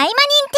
タイマニン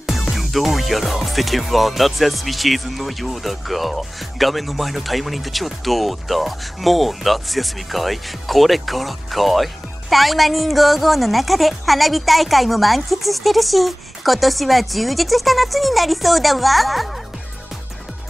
TV どうやら世間は夏休みシーズンのようだが。画面の前のタイマニンたちはどうだ？もう夏休みかい？これからかい？タイマニンゴーゴーの中で花火大会も満喫してるし今年は充実した夏になりそうだわ。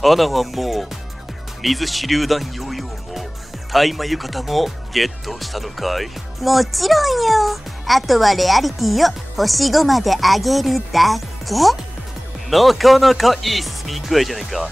アナはもう水手榴弾ヨーヨーも大麻浴衣もゲットしたのかい？もちろんよ。あとはレアリティを星5まで上げるだけ。なかなかいい進み具合じゃないか。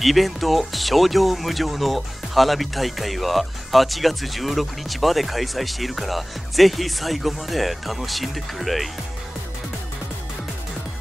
イベント少量無料の花火大会は8月16日まで開催しているからぜひ最後まで楽しんでくれ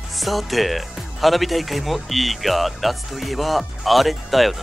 さて花火大会もいいが夏といえばあれだよ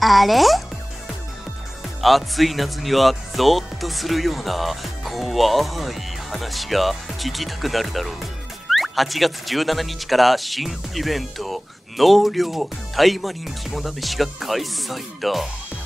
な。あれ？暑い夏にはゾッとするような怖い話が聞きたくなるだろう。8月17日から新イベント納涼大麻人肝試しが開催だ。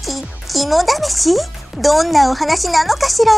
き肝試し？どんなお話なのかしら？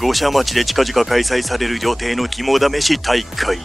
五社町で近々開催される予定の肝試し大会。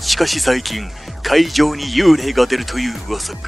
しかし最近会場に幽霊が出るという噂が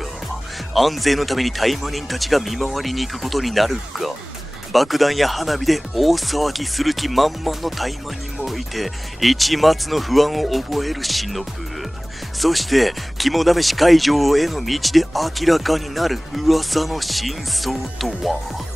安全のために大麻人たちが見回りに行くことになるが爆弾や花火で大騒ぎする気満々の大麻人もいて一抹の不安を覚える忍そして肝試し会場への道で明らかになる噂の真相とは？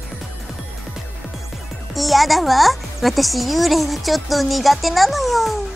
嫌だわ。私幽霊はちょっと苦手なのよ。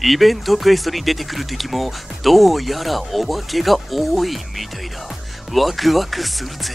イベントクエストに出てくる敵もどうやらお化けが多いみたいだワクワクするぜ。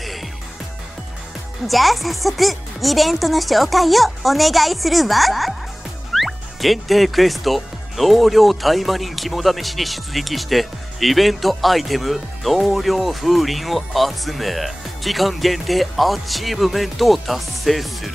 じゃあ早速イベントの紹介をお願いするわ。限定クエスト納涼大麻人肝試しに出撃してイベントアイテム納涼風鈴を集め期間限定アチーブメントを達成する。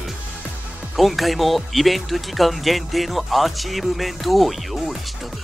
今回もイベント期間限定のアチーブメントを用意したぜ。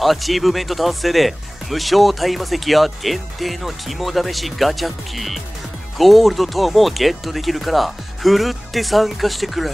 アチーブメント達成で無償大麻石や限定の肝試しガチャキー。ゴールド等もゲットできるからふるって参加してくれ。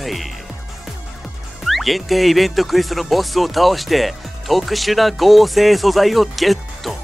限定イベントクエストのボスを倒して特殊な合成素材をゲット。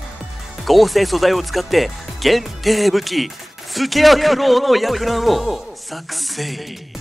合成素材を使って限定武器スケアクロウの役乱を作成。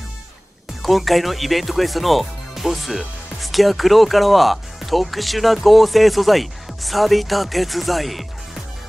今回のイベントクエストのボススケアクロウからは特殊な合成素材錆びた鉄材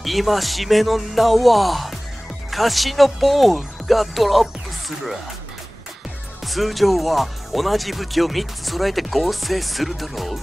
今しめの名はカシノボーがドロップする。通常は同じ武器を3つ揃えて合成するだろう。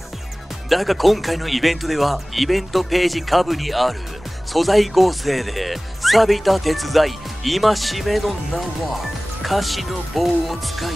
だが今回のイベントではイベントページ下部にある素材合成で錆びた鉄材今しめの名はカシの棒を使い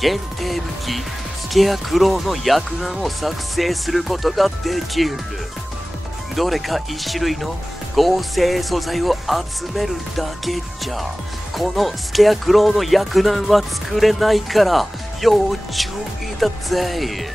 限定武器スケアクロウの薬難を作成することができる。どれか1種類の合成素材を集めるだけじゃこのスケアクロウの薬難は作れないから要注意だぜ。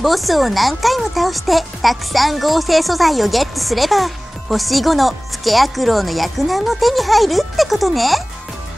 ボスを何回も倒してたくさん合成素材をゲットすれば星5のスケアクロウの薬難も手に入るってことね。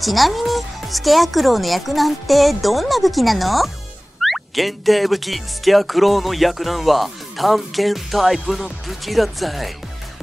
ちなみにスケアクロウの薬難ってどんな武器なの？限定武器スケアクロウの薬難は探検タイプの武器だぜ。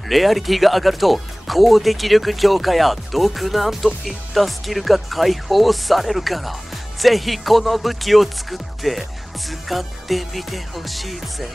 レアリティが上がると攻撃力強化や毒難といったスキルが解放されるからぜひこの武器を作って使ってみてほしいぜ。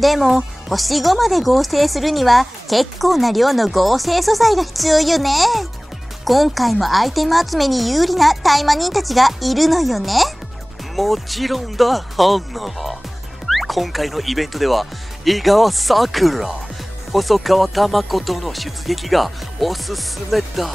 でも星5まで合成するには結構な量の合成素材が必要よね。今回もアイテム集めに有利なタイマ人たちがいるのよね。もちろんだハンナ今回のイベントでは井川さくら細川玉子との出撃がおすすめだ。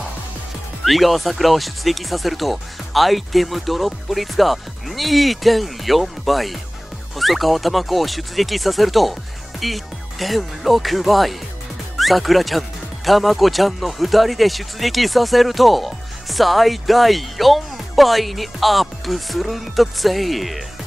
井川さくらを出撃させるとアイテムドロップ率が2.4倍。細川玉子を出撃させると1.6倍さくらちゃん玉子ちゃんの2人で出撃させると最大4倍にアップするんだぜ。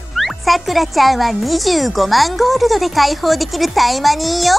さくらちゃんは25万ゴールドで解放できるタイマ人よ。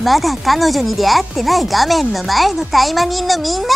まだ彼女に出会ってない画面の前のタイマ人のみんな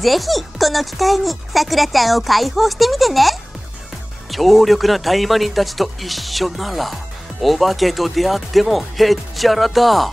ぜひこの機会にさくらちゃんを解放してみてね。強力な大魔人たちと一緒ならお化けと出会ってもへっちゃらだ。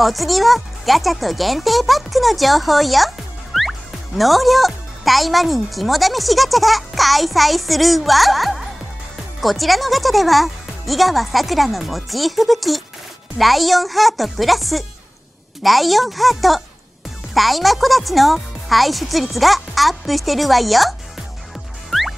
お次はガチャと限定パックの情報よ。納涼大魔人肝試しガチャが開催するわこちらのガチャでは井川さくらのモチーフ武器ライオンハートプラスライオンハート大魔小立ちの排出率がアップしてるわよ。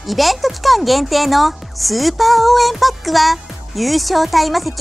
イベント期間限定のスーパー応援パックは優勝大魔石880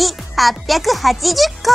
個。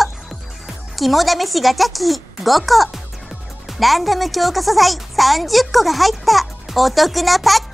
肝試しガチャキー5個。ランダム強化素材30個が入ったお得なパック。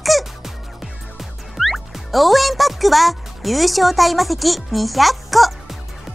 応援パックは優勝大魔石200個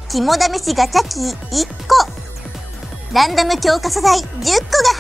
肝試しガチャキー1個ランダム強化素材10個が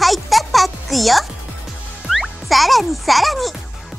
入ったパックよ。さらにさらに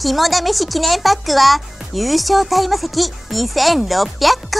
肝試し記念パックは優勝大魔石2600個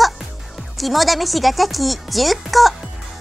肝試しガチャキー10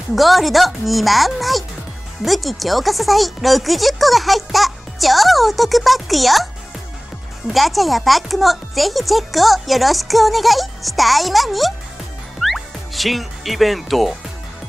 個ゴールド2万枚武器強化素材60個が入った超お得パックよ。ガチャやパックもぜひチェックをよろしくお願いしたいまに。新イベント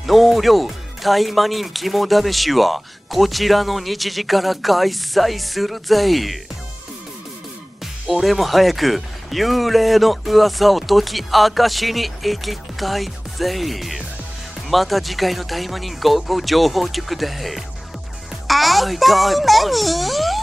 納涼大魔人肝試しはこちらの日時から開催するぜ。俺も早く幽霊の噂を解き明かしに行きたいぜ。また次回の大魔人ゴーゴー情報局で。会いたいまに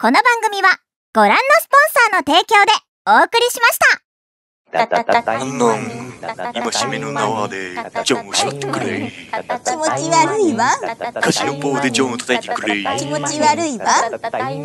この番組はご覧のスポンサーの提供でお送りしました。あんなん今締めの縄でジョンを縛ってくれ。気持ち悪いわ。歌詞の棒でジョンを叩いてくれ。気持ち悪いわ。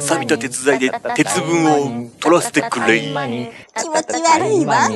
錆びた鉄材で鉄分を取らせてくれ。気持ち悪いわ